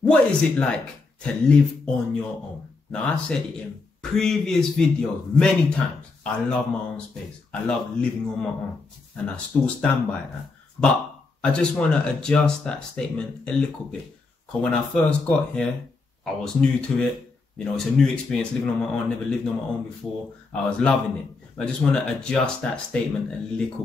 What is it like to live on your own? Now, I said it in previous videos many times. I love my own space. I love living on my own. And I still stand by that. But I just want to adjust that statement a little bit. Because when I first got here, I was new to it. You know, it's a new experience living on my own. Never lived on my own before. I was loving it. I just want to adjust that statement a little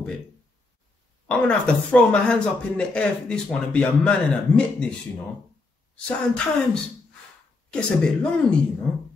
bit. I'm going to have to throw my hands up in the air for this one and be a man and admit this, you know. Certain times, gets a bit lonely, you know.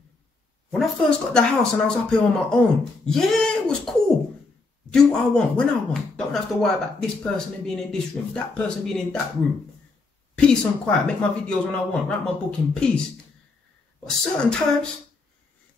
When I first got the house and I was up here on my own, yeah, it was cool. Do what I want, when I want. Don't have to worry about this person being in this room, that person being in that room. Peace and quiet. Make my videos when I want. Write my book in peace. But certain times,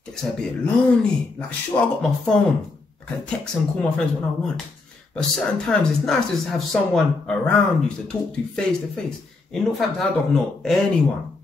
gets a bit lonely. Like, sure, I got my phone. I can text and call my friends when I want. But certain times, it's nice to have someone around you to talk to face to face. In Northampton, I don't know anyone.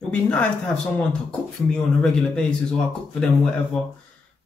It would be nice to have someone to cook for me on a regular basis or I cook for them, whatever.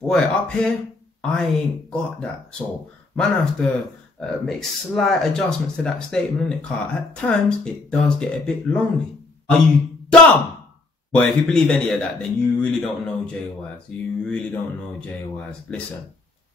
Boy, up here, I ain't got that. So, man, I have to uh, make slight adjustments to that statement in the car. At times, it does get a bit lonely. Are you dumb? But if you believe any of that, then you really don't know Jay. You really don't know Jay. Listen,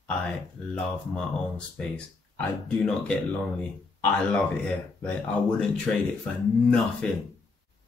I love my own space. I do not get lonely. I love it here. Like, I wouldn't trade it for nothing.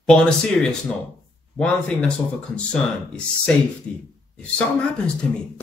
But on a serious note, one thing that's of a concern is safety. If something happens to me,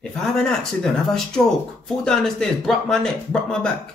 if I have an accident, have a stroke, fall down the stairs, broke my neck, broke my back,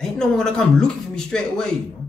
ain't no one gonna come looking for me straight away, you know.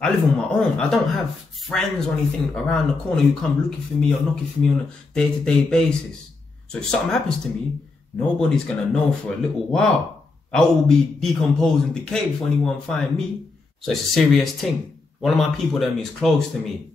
I live on my own. I don't have friends or anything around the corner who come looking for me or knocking for me on a day-to-day basis. So if something happens to me, nobody's gonna know for a little while. I will be decomposed and decayed before anyone find me. So it's a serious thing. One of my people them is close to me.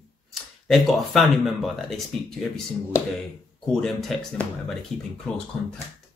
They've got a family member that they speak to every single day. Call them, text them, whatever. They keep in close contact.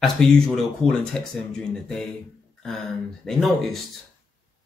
As per usual, they'll call and text them during the day. And they noticed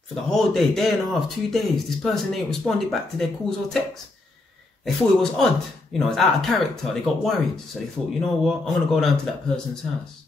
for the whole day, day and a half, two days, this person ain't responded back to their calls or texts. They thought it was odd, you know, it's out of character. They got worried. So they thought, you know what, I'm going to go down to that person's house.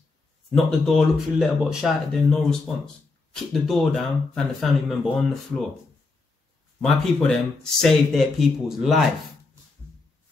Knock the door, look through the letterbox, shout at them, no response. Kick the door down, find the family member on the floor. My people them saved their people's life.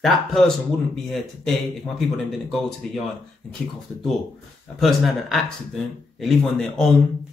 That person wouldn't be here today if my people them didn't go to the yard and kick off the door. That person had an accident, they live on their own.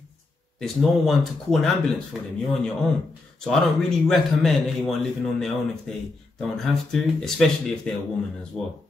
There's no one to call an ambulance for them. You're on your own. So I don't really recommend anyone living on their own if they don't have to, especially if they're a woman as well.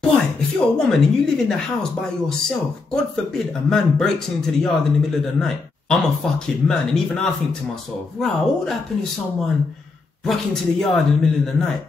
Boy, if you're a woman and you live in the house by yourself, God forbid a man breaks into the yard in the middle of the night. I'm a fucking man. And even I think to myself, wow, what would happen if someone broke into the yard in the middle of the night?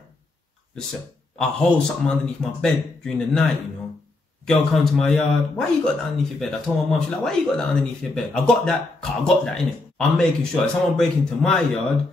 Listen, I hold something underneath my bed during the night, you know. Girl come to my yard, why you got that underneath your bed? I told my mum, she's like, why you got that underneath your bed? I got that, I got that in it. I'm making sure if someone break into my yard,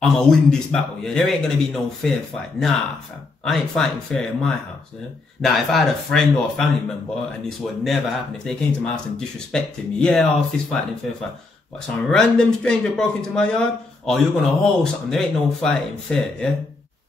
I'ma win this battle, yeah? There ain't gonna be no fair fight. Nah, fam. I ain't fighting fair in my house, yeah? Now, if I had a friend or a family member and this would never happen, if they came to my house and disrespected me, yeah, I'll fist fight fair fight. But some random stranger broke into my yard, oh, you're gonna hold something. There ain't no fighting fair, yeah?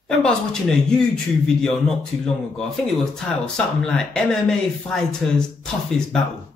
Remember I was watching a YouTube video not too long ago. I think it was titled something like MMA Fighters Toughest Battle.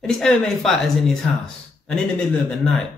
And this MMA fighter's in his house. And in the middle of the night,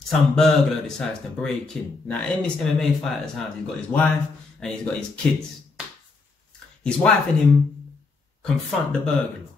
some burglar decides to break in. Now, in this MMA fighter's house, he's got his wife and he's got his kids. His wife and him confront the burglar.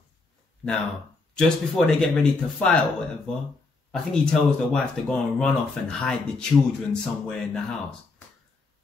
Now, just before they get ready to fight or whatever, I think he tells the wife to go and run off and hide the children somewhere in the house.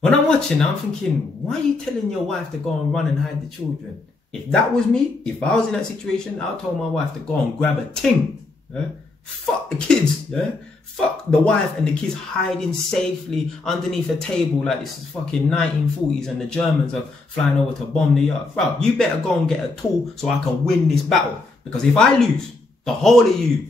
When I'm watching, I'm thinking, why are you telling your wife to go and run and hide the children? If that was me, if I was in that situation, I'd tell my wife to go and grab a ting. Yeah? Fuck the kids, yeah? Fuck the wife and the kids hiding safely underneath a table like this is fucking 1940s and the Germans are flying over to bomb the yard. Bro, you better go and get a tool so I can win this battle. Because if I lose, the whole of you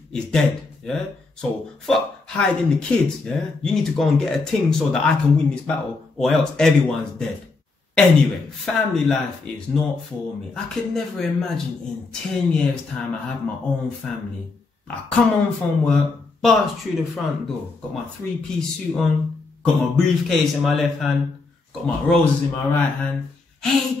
is dead, yeah? So fuck hiding the kids, yeah? You need to go and get a thing so that I can win this battle or else everyone's dead. Anyway, family life is not for me. I could never imagine in 10 years time I have my own family I come home from work, burst through the front door, got my three piece suit on, got my briefcase in my left hand, got my roses in my right hand. Hey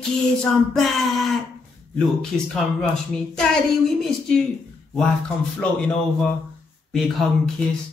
kids, I'm back. Little kids come rush me, Daddy, we missed you. Wife come floating over, big hug and kiss.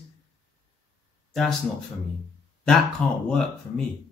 That's not for me. That can't work for me.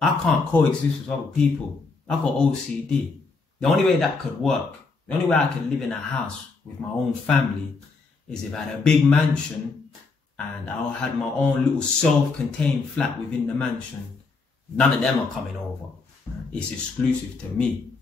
I can't coexist with other people. I've got OCD. The only way that could work, the only way I could live in a house with my own family is if I had a big mansion and I had my own little self-contained flat within the mansion. None of them are coming over. It's exclusive to me.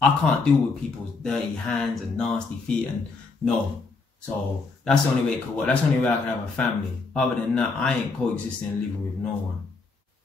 I can't deal with people's dirty hands and nasty feet and no. So that's the only way it could work. That's the only way I can have a family. Other than that, I ain't coexisting and living with no one.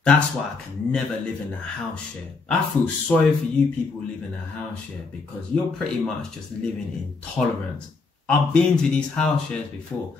That's why I can never live in a house share. I feel sorry for you people living in a house share because you're pretty much just living in tolerance. I've been to these house shares before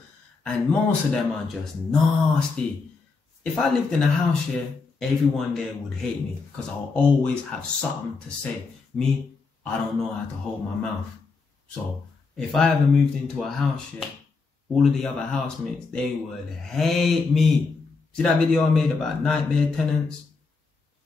and most of them are just nasty. If I lived in a house share, everyone there would hate me because I'll always have something to say. Me, I don't know how to hold my mouth. So if I ever moved into a house share, all of the other housemates, they would hate me. See that video I made about nightmare tenants?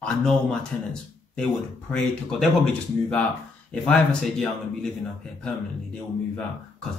I know my tenants. They would pray to God. They'll probably just move out. If I ever said, yeah, I'm going to be living up here permanently, they will move out because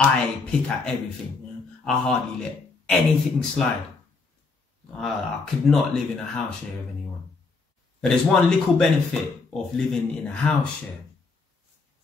I pick at everything. I hardly let anything slide. I, I could not live in a house share with anyone. But there's one little benefit of living in a house share.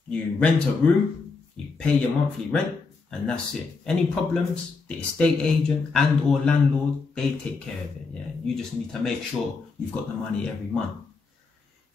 You rent a room, you pay your monthly rent, and that's it. Any problems, the estate agent and or landlord, they take care of it. Yeah, you just need to make sure you've got the money every month.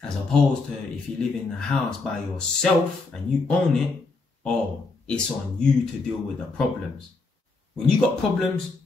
As opposed to if you live in a house by yourself and you own it, oh, it's on you to deal with the problems. When you got problems,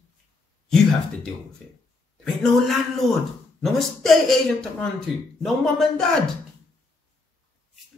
you have to deal with it. There ain't no landlord, no estate agent to run to, no mum and dad.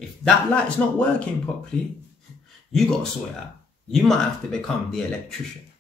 If that light's not working properly, you got to sort it out. You might have to become the electrician.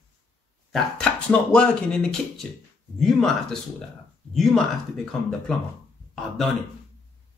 That tap's not working in the kitchen. You might have to sort that out. You might have to become the plumber. I've done it.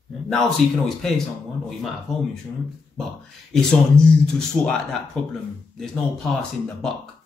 Hmm? Now, obviously, you can always pay someone, or you might have home insurance, but it's on you to sort out that problem. There's no passing the buck.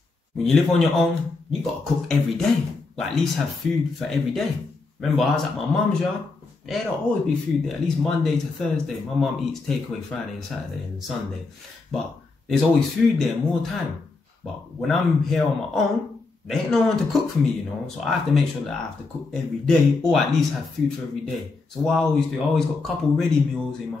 When you live on your own, you gotta cook every day, or at least have food for every day. Remember, I was at my mum's yard. There'll always be food there, at least Monday to Thursday. My mum eats takeaway Friday and Saturday and Sunday, but there's always food there, more time. But when I'm here on my own, there ain't no one to cook for me, you know. So I have to make sure that I have to cook every day or at least have food for every day. So what I always do, I always got a couple ready meals in my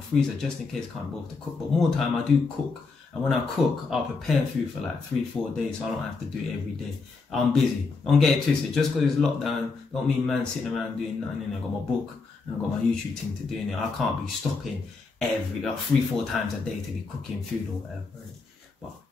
freezer just in case I can't bother to cook. But more time I do cook. And when I cook, I'll prepare food for like three, four days so I don't have to do it every day. I'm busy. Don't get it twisted. Just because it's lockdown, don't mean man sitting around doing nothing. And I got my book and I got my YouTube thing to do. And I can't be stopping every, like three, four times a day to be cooking food or whatever.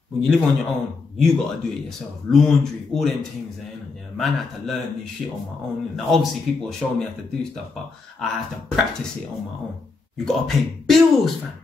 When you live on your own, you gotta do it yourself. Laundry, all them things yeah. Man I had to learn this shit on my own. Now obviously people are showing me how to do stuff, but I have to practice it on my own. You gotta pay bills, fam.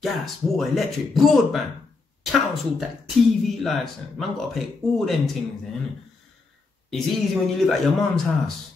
Gas, water, electric, broadband, council tax, TV license. Man gotta pay all them things there. It's easy when you live at your mum's house.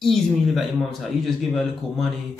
Easy when you live at your mum's house. You just give her a little money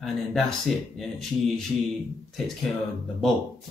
and then that's it. Yeah, she she takes care of the boat.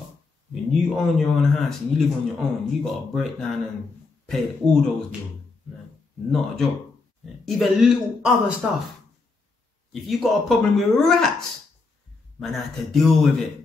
When you own your own house and you live on your own, you gotta break down and pay all those bills. Not a joke. Even little other stuff. If you got a problem with rats, man, I have to deal with it.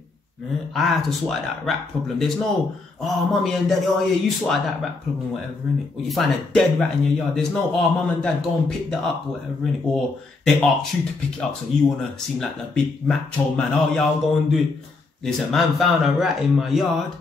I have to sort out that rat problem. There's no, oh, mommy and daddy, oh yeah, you sort out that rat problem, whatever, in it. Or you find a dead rat in your yard. There's no, oh, mom and dad, go and pick that up, whatever, in it. Or they ask you to pick it up, so you wanna seem like the big macho man. Oh yeah, I'll go and do it. Listen, man found a rat in my yard.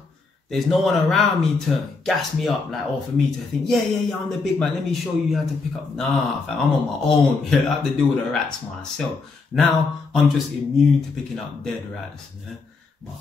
There's no one around me to gas me up, like, or for me to think, yeah, yeah, yeah, I'm the big man. Let me show you how to pick up. Nah, fam, I'm on my own. Yeah, I have to deal with the rats myself. Now I'm just immune to picking up dead rats. Yeah? But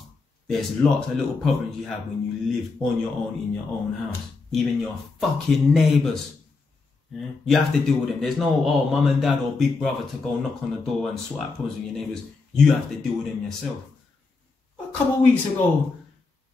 there's lots of little problems you have when you live on your own in your own house. Even your fucking neighbors. Yeah? You have to deal with them. There's no, oh, mum and dad or big brother to go knock on the door and sort out problems with your neighbors. You have to deal with them yourself a couple weeks ago,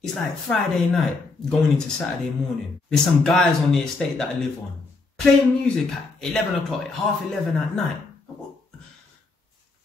it's like Friday night going into Saturday morning. There's some guys on the estate that I live on playing music at 11 o'clock, half 11 at night.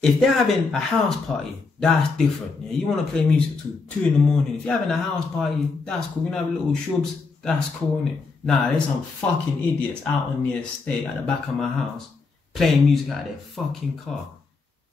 If they're having a house party, that's different. Yeah, you want to play music till two in the morning. If you're having a house party, that's cool. You know, have little shubs, that's cool, innit? Nah, there's some fucking idiots out on the estate at the back of my house playing music out of their fucking car.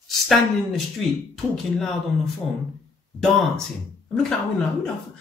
Standing in the street, talking loud on the phone, dancing. I'm looking out the window, who the fuck?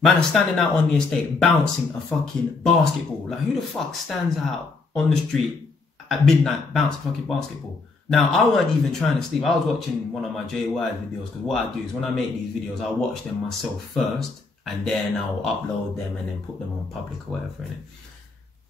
Man are standing out on the estate bouncing a fucking basketball. Like who the fuck stands out on the street at midnight bouncing fucking basketball? Now I weren't even trying to sleep. I was watching one of my JY videos because what I do is when I make these videos, I watch them myself first and then I'll upload them and then put them on public or whatever in it.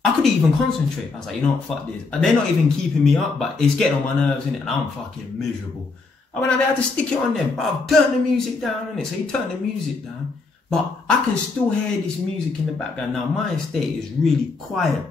I couldn't even concentrate. I was like, you know what, fuck this. And they're not even keeping me up, but it's getting on my nerves in it, and I'm fucking miserable. I went out there, I had to stick it on them, but turn the music down in it. So you turn the music down. But I can still hear this music in the background. Now my estate is really quiet.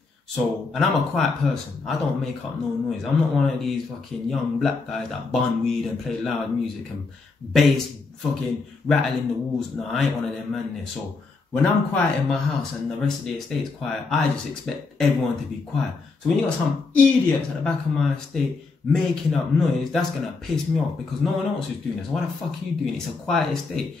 So, and I'm a quiet person. I don't make up no noise. I'm not one of these fucking young black guys that bun weed and play loud music and bass fucking rattling the walls. No, I ain't one of them man there. So when I'm quiet in my house and the rest of the estate is quiet, I just expect everyone to be quiet. So when you got some idiots at the back of my estate making up noise, that's gonna piss me off because no one else is doing this. Why the fuck are you doing? It's a quiet estate.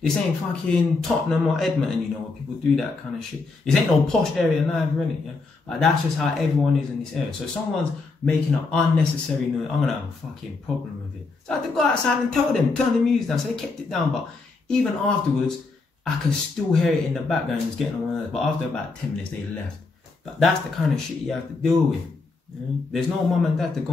This ain't fucking Tottenham or Edmonton, you know, where people do that kind of shit. This ain't no posh area neither, innit? Yeah? That's just how everyone is in this area. So if someone's making an unnecessary noise, I'm gonna have a fucking problem with it. So I had to go outside and tell them, turn the music down. So they kept it down, but even afterwards, I can still hear it in the background, it's getting on my nerves. But after about 10 minutes, they left. But that's the kind of shit you have to deal with. Mm-hmm. There's no mum and dad to go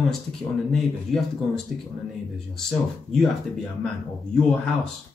and stick it on the neighbours. You have to go and stick it on the neighbours yourself. You have to be a man of your house.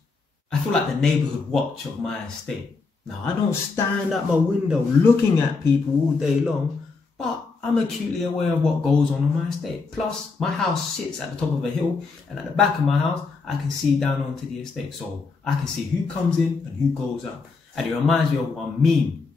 I feel like the neighbourhood watch of my estate. Now, I don't stand at my window looking at people all day long, but I'm acutely aware of what goes on on my estate. Plus, my house sits at the top of a hill, and at the back of my house, I can see down onto the estate. So I can see who comes in and who goes out. And it reminds me of one meme.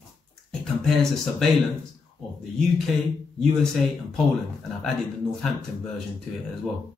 It compares the surveillance of the UK, USA, and Poland, and I've added the Northampton version to it as well.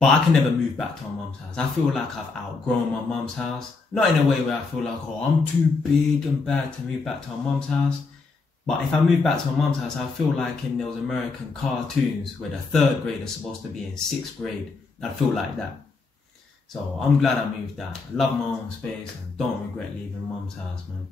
But I can never move back to my mum's house. I feel like I've outgrown my mum's house. Not in a way where I feel like, oh, I'm too big and bad to move back to my mum's house. But if I move back to my mum's house, I feel like in those American cartoons where the third grade is supposed to be in sixth grade. I feel like that. So I'm glad I moved out. I love my own space and don't regret leaving mum's house, man.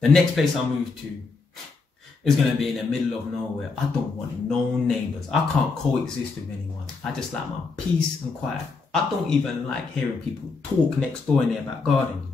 The next place I move to is gonna be in the middle of nowhere. I don't want no neighbors. I can't coexist with anyone. I just like my peace and quiet. I don't even like hearing people talk next door in their back garden.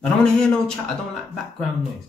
I don't want to hear no chat. I don't like background noise.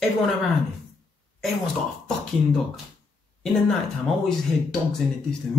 Everyone around me, everyone's got a fucking dog. In the nighttime, I always hear dogs in the distance.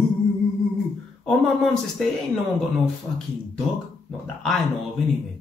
On my mom's estate, ain't no one got no fucking dog. Not that I know of anyway.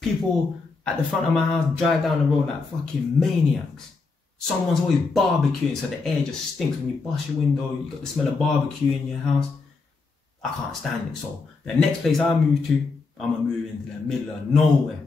People at the front of my house drive down the road like fucking maniacs. Someone's always barbecuing, so the air just stinks. When you bust your window, you got the smell of barbecue in your house. I can't stand it. So the next place I move to, I'm gonna move into the middle of nowhere.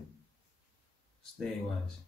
Stay wise.